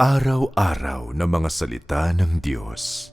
Pang-araw-araw na mga salita ng Diyos.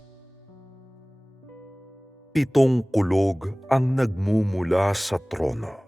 Pitong kulog ang nagmumula sa trono.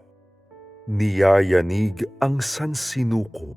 Niyayanig ang sansinuko.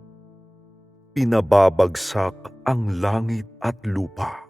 Pinababagsak ang langit at lupa.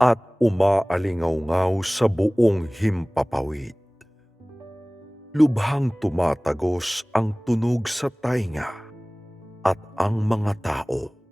At umaalingaw sa buong himpapawid. Lubhang tumatagos ang tunog sa tainga at ang mga tao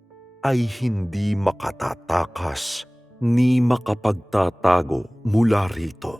ay hindi makatatakas ni makapagtatago mula rito.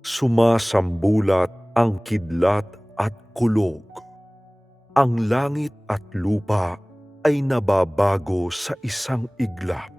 Sumasambulat ang kidlat at kulog. Ang langit at lupa ay nababago sa isang iglap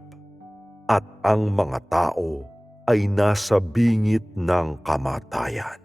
at ang mga tao ay nasa bingit ng kamatayan.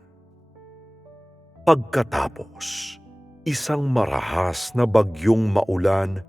Pagkatapos, isang marahas na bagyong maulan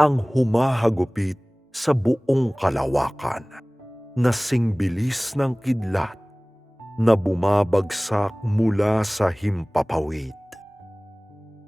ang humahagupit sa buong kalawakan na singbilis ng kidlat na bumabagsak mula sa himpapawid.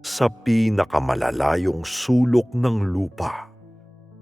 Sa pinakamalalayong sulok ng lupa,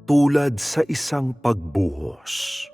tulad sa isang pagbuhos,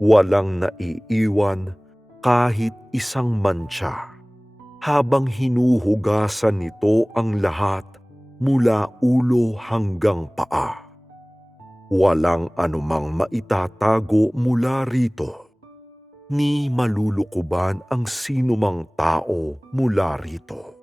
walang naiiwan kahit isang mantsa habang hinuhugasan nito ang lahat mula ulo hanggang paa. Walang anumang maitatago mula rito, ni malulukuban ang sinumang tao mula rito.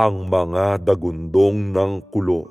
Ang mga dagundong ng kulog,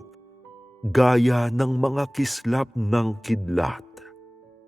gaya ng mga kislap ng kidlat,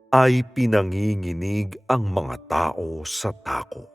ay pinanginginig ang mga tao sa takot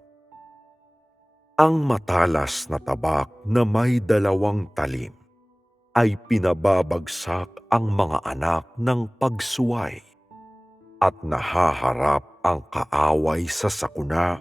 ang matalas na tabak na may dalawang talim ay pinababagsak ang mga anak ng pagsuway at nahaharap ang kaaway sa sakuna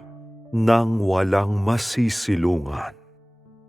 ng walang masisilungan.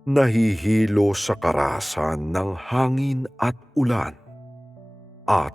Nahihilo sa karasan ng hangin at ulan at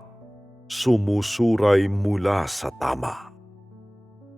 sumusuray mula sa tama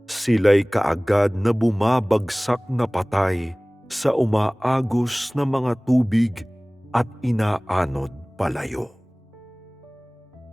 sila'y kaagad na bumabagsak na patay sa umaagos na mga tubig at inaanod palayo.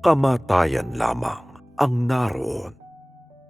Kamatayan lamang ang naroon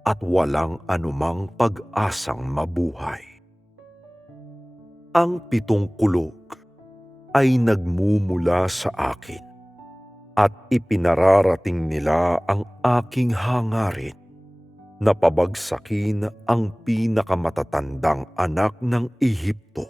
at walang anumang pag-asang mabuhay. Ang pitong kulog ay nagmumula sa akin at ipinararating nila ang aking hangarin na pabagsakin ang pinakamatatandang anak ng Ehipto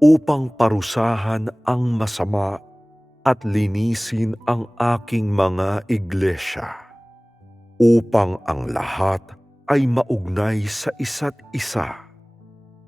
upang parusahan ang masama at linisin ang aking mga iglesia upang ang lahat ay maugnay sa isa't isa,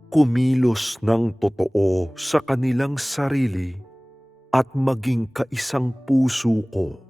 kumilos ng totoo sa kanilang sarili at maging kaisang puso ko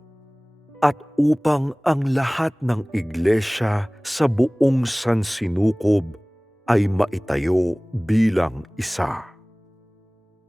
at upang ang lahat ng iglesia sa buong sansinukob ay maitayo bilang isa.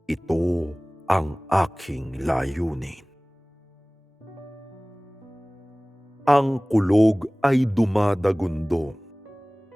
Ito ang aking layunin. Ang kulog ay dumadagundong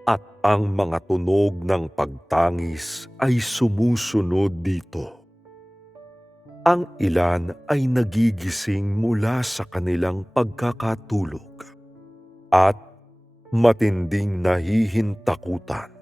at ang mga tunog ng pagtangis ay sumusunod dito ang ilan ay nagigising mula sa kanilang pagkakatulog at matinding nahihintakutan.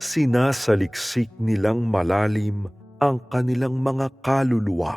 Sinasaliksik nilang malalim ang kanilang mga kaluluwa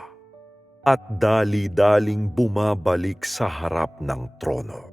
at dali-daling bumabalik sa harap ng trono.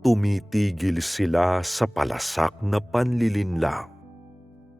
Tumitigil sila sa palasak na panlilinlang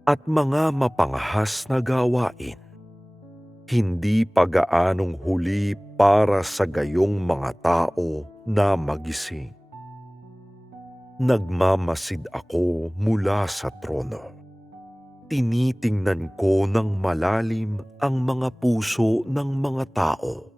at mga mapangahas na gawain hindi pagaanong huli para sa gayong mga tao na magising. Nagmamasid ako mula sa trono. Tinitingnan ko ng malalim ang mga puso ng mga tao.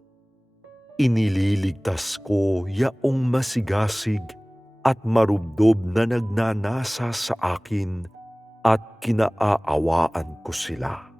Inililigtas ko yaong masigasig at marubdob na nagnanasa sa akin at kinaaawaan ko sila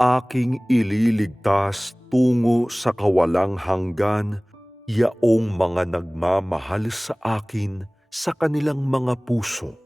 aking ililigtas tungo sa kawalang hanggan yaong mga nagmamahal sa akin sa kanilang mga puso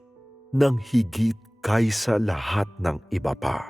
ng higit kaysa lahat ng iba pa.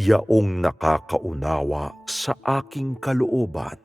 Yaong nakakaunawa sa aking kalooban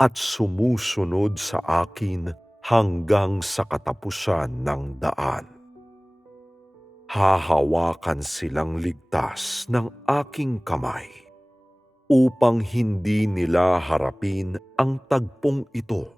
at sumusunod sa akin hanggang sa katapusan ng daan. Hahawakan silang ligtas ng aking kamay upang hindi nila harapin ang tagpong ito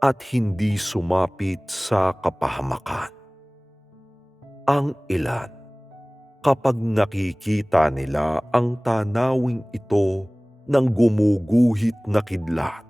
at hindi sumapit sa kapahamakan. Ang ilan, kapag nakikita nila ang tanawing ito ng gumuguhit na kidlat,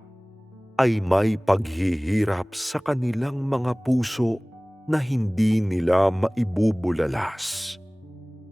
ay may paghihirap sa kanilang mga puso na hindi nila maibubulalas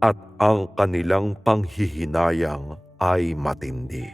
at ang kanilang panghihinayang ay matindi.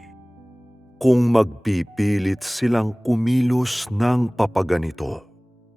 Kung magpipilit silang kumilos ng papaganito,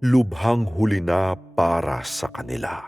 lubhang huli na para sa kanila.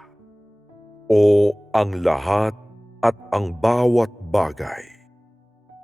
O ang lahat at ang bawat bagay,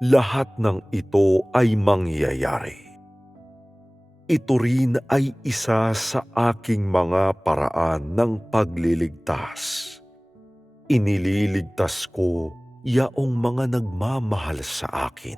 lahat ng ito ay mangyayari ito rin ay isa sa aking mga paraan ng pagliligtas. Inililigtas ko yaong mga nagmamahal sa akin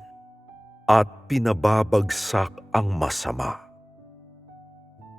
at pinababagsak ang masama.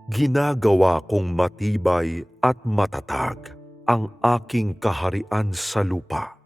Ginagawa kong matibay at matatag ang aking kaharian sa lupa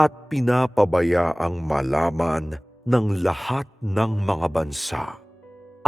at pinapabayaang malaman ng lahat ng mga bansa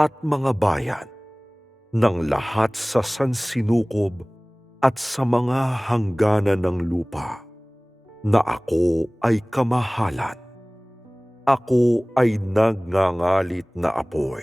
at mga bayan ng lahat sa sansinukob at sa mga hangganan ng lupa na ako ay kamahalan. Ako ay nagngangalit na apoy.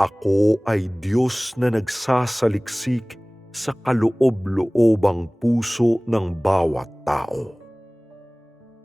Ako ay Diyos na nagsasaliksik sa kaloob-loobang puso ng bawat tao.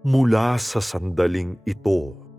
Mula sa sandaling ito,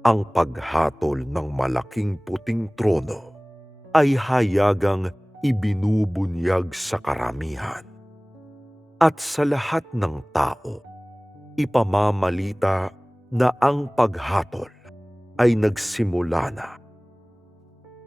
ang paghatol ng malaking puting trono ay hayagang ibinubunyag sa karamihan. At sa lahat ng tao, ipamamalita na ang paghatol ay nagsimula na.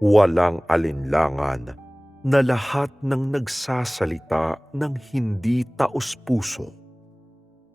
Walang alinlangan na lahat ng nagsasalita ng hindi taos-puso,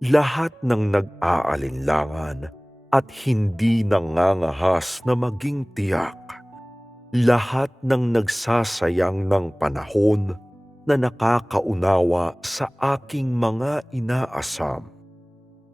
lahat ng nag-aalinlangan at hindi nangangahas na maging tiyak. Lahat ng nagsasayang ng panahon na nakakaunawa sa aking mga inaasam.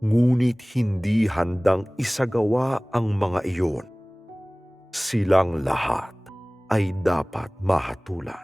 Ngunit hindi handang isagawa ang mga iyon. Silang lahat ay dapat mahatulan.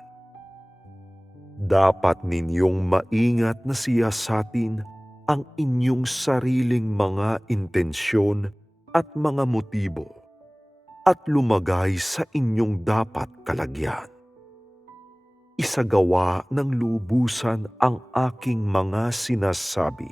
Dapat ninyong maingat na siyasatin ang inyong sariling mga intensyon at mga motibo at lumagay sa inyong dapat kalagyan. Isagawa ng lubusan ang aking mga sinasabi.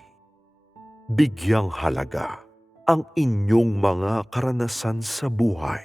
Bigyang halaga ang inyong mga karanasan sa buhay.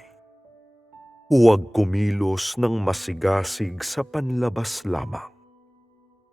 Huwag kumilos ng masigasig sa panlabas lamang,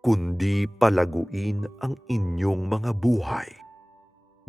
kundi palaguin ang inyong mga buhay.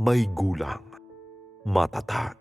May gulang matatag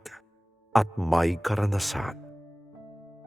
at may karanasan.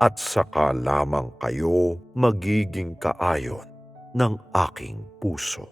At saka lamang kayo magiging kaayon ng aking puso.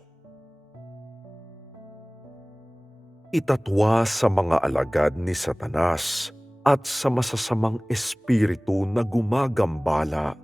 Itatwa sa mga alagad ni Satanas at sa masasamang espiritu na gumagambala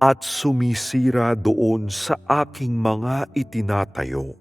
at sumisira doon sa aking mga itinatayo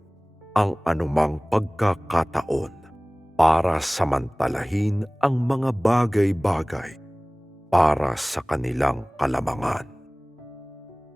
ang anumang pagkakataon para samantalahin ang mga bagay-bagay para sa kanilang kalamangan.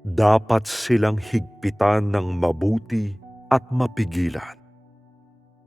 Dapat silang higpitan ng mabuti at mapigilan.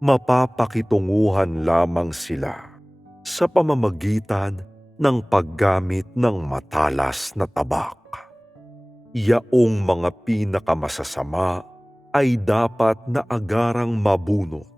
Mapapakitunguhan lamang sila sa pamamagitan ng paggamit ng matalas na tabak. Yaong mga pinakamasasama ay dapat na agarang mabunot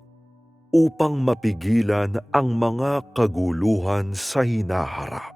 upang mapigilan ang mga kaguluhan sa hinaharap.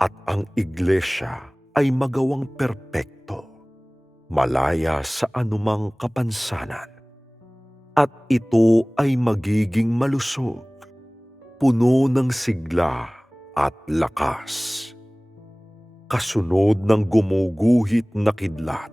At ang iglesia ay magawang perpekto, malaya sa anumang kapansanan. At ito ay magiging malusog, puno ng sigla at lakas. Kasunod ng gumuguhit na kidlat,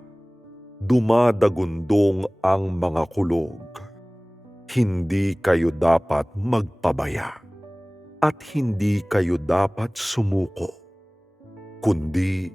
dumadagundong ang mga kulog hindi kayo dapat magpabaya at hindi kayo dapat sumuko kundi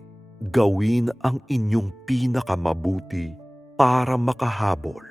gawin ang inyong pinakamabuti para makahabol.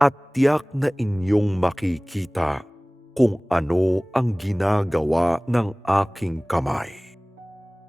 At tiyak na inyong makikita kung ano ang ginagawa ng aking kamay,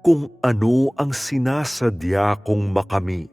kung ano ang sinasadya kong makamit,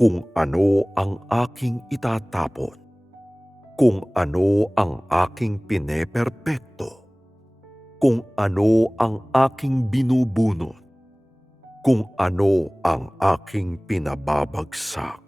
kung ano ang aking itatapon, kung ano ang aking pineperpekto, kung ano ang aking binubunot, kung ano ang aking pinababagsak.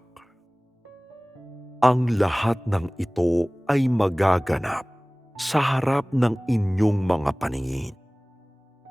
Ang lahat ng ito ay magaganap sa harap ng inyong mga paningin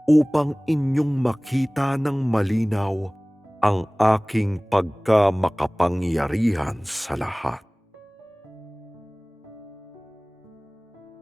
upang inyong makita ng malinaw ang aking pagkamakapangyarihan sa lahat.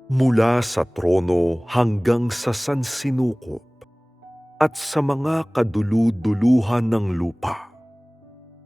Mula sa trono hanggang sa sansinukob at sa mga kaduluduluhan ng lupa,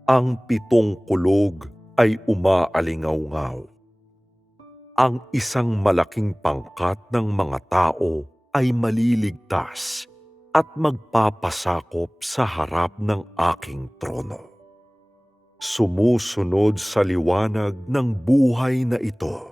ang pitong kulog ay umaalingaw-ngaw. Ang isang malaking pangkat ng mga tao ay maliligtas at magpapasakop sa harap ng aking trono. Sumusunod sa liwanag ng buhay na ito,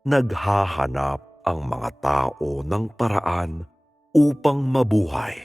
naghahanap ang mga tao ng paraan upang mabuhay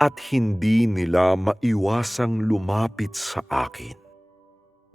at hindi nila maiwasang lumapit sa akin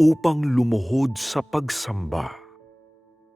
upang lumuhod sa pagsamba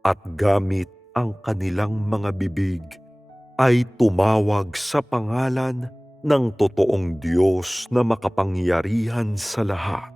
at gamit ang kanilang mga bibig ay tumawag sa pangalan ng totoong Diyos na makapangyarihan sa lahat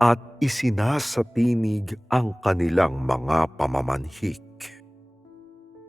at isinasatinig ang kanilang mga pamamanhik.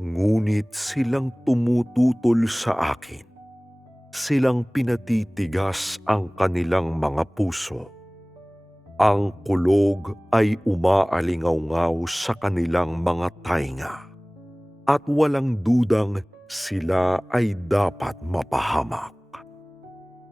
Ngunit silang tumututol sa akin. Silang pinatitigas ang kanilang mga puso. Ang kulog ay umaalingaw sa kanilang mga tainga. At walang dudang sila ay dapat mapahamak.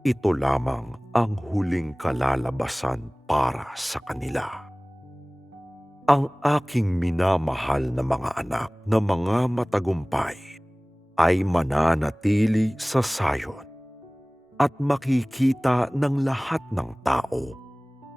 Ito lamang ang huling kalalabasan para sa kanila. Ang aking minamahal na mga anak na mga matagumpay ay mananatili sa sayon at makikita ng lahat ng tao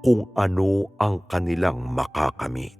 kung ano ang kanilang makakamit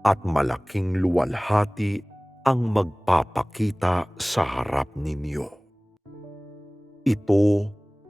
at malaking luwalhati ang magpapakita sa harap ninyo. Ito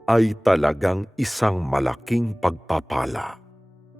ay talagang isang malaking pagpapala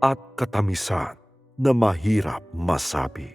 at katamisan na mahirap masabi.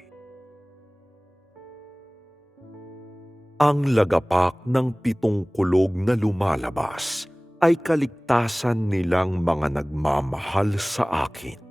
Ang lagapak ng pitong kulog na lumalabas ay kaligtasan nilang mga nagmamahal sa akin.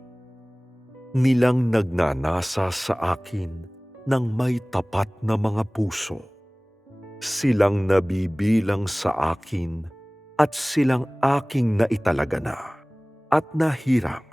Nilang nagnanasa sa akin ng may tapat na mga puso. Silang nabibilang sa akin at silang aking naitalaga na at nahirang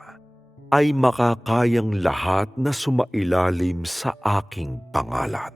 ay makakayang lahat na sumailalim sa aking pangalan.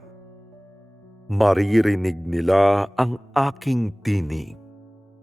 Maririnig nila ang aking tinig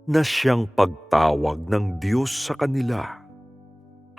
na siyang pagtawag ng Diyos sa kanila.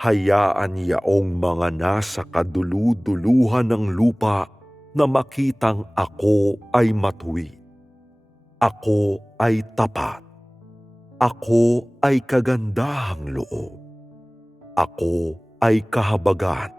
Hayaan yaong mga nasa kaduluduluhan ng lupa na makitang ako ay matuwid. Ako ay tapat. Ako ay kagandahang loob. Ako ay kahabagan.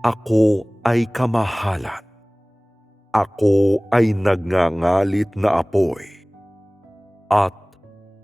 Ako ay kamahalan. Ako ay nagngangalit na apoy. At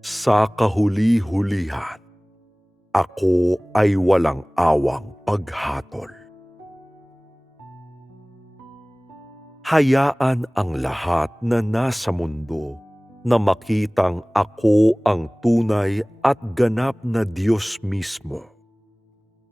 sa kahuli-hulihan, ako ay walang awang paghatol. Hayaan ang lahat na nasa mundo na makitang ako ang tunay at ganap na Diyos mismo.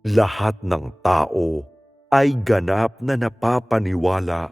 Lahat ng tao ay ganap na napapaniwala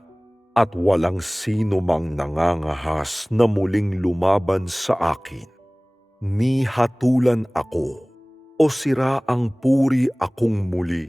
at walang sino mang nangangahas na muling lumaban sa akin. Ni hatulan ako o sira ang puri akong muli.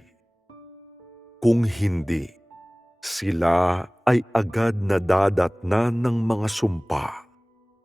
Kung hindi, sila ay agad na dadatnan ng mga sumpa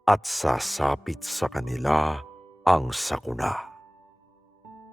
at sasapit sa kanila ang sakuna.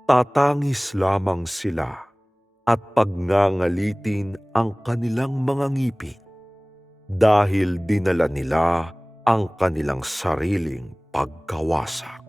Tatangis lamang sila at pagnangalitin ang kanilang mga ngipin dahil dinala nila ang kanilang sariling pagkawasak.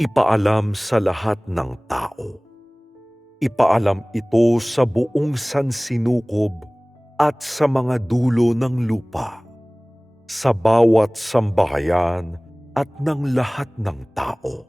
Ipaalam sa lahat ng tao. Ipaalam ito sa buong sansinukob at sa mga dulo ng lupa, sa bawat sambahayan at ng lahat ng tao.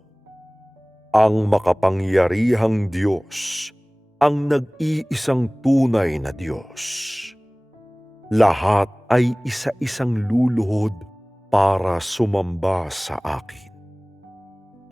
Ang makapangyarihang Diyos ang nag-iisang tunay na Diyos. Lahat ay isa-isang luluhod para sumamba sa akin.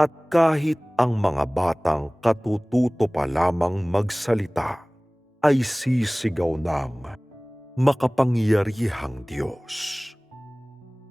At kahit ang mga batang katututo pa lamang magsalita, ay sisigaw ng makapangyarihang Diyos.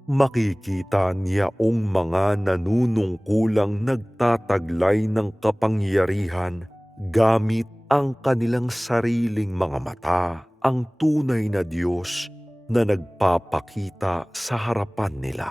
Makikita niyaong mga nanunungkulang nagtataglay ng kapangyarihan gamit ang kanilang sariling mga mata ang tunay na Diyos na nagpapakita sa harapan nila.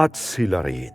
At sila rin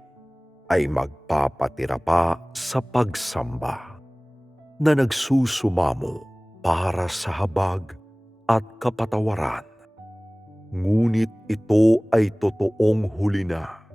ay magpapatira pa sa pagsamba na nagsusumamo para sa habag at kapatawaran. Ngunit ito ay totoong huli na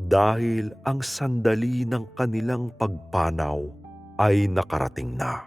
dahil ang sandali ng kanilang pagpanaw ay nakarating na.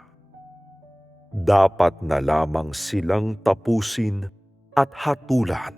Dapat na lamang silang tapusin at hatulan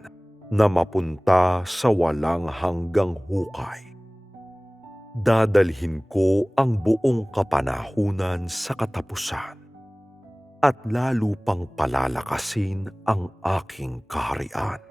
na mapunta sa walang hanggang hukay. Dadalhin ko ang buong kapanahunan sa katapusan at lalo pang palalakasin ang aking kaharian.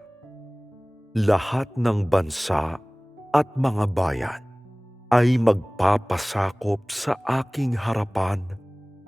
Lahat ng bansa at mga bayan ay magpapasakop sa aking harapan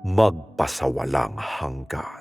magpasawalang hanggan.